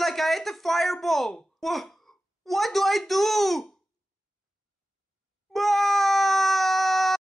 like I hit the fireball. Whoa.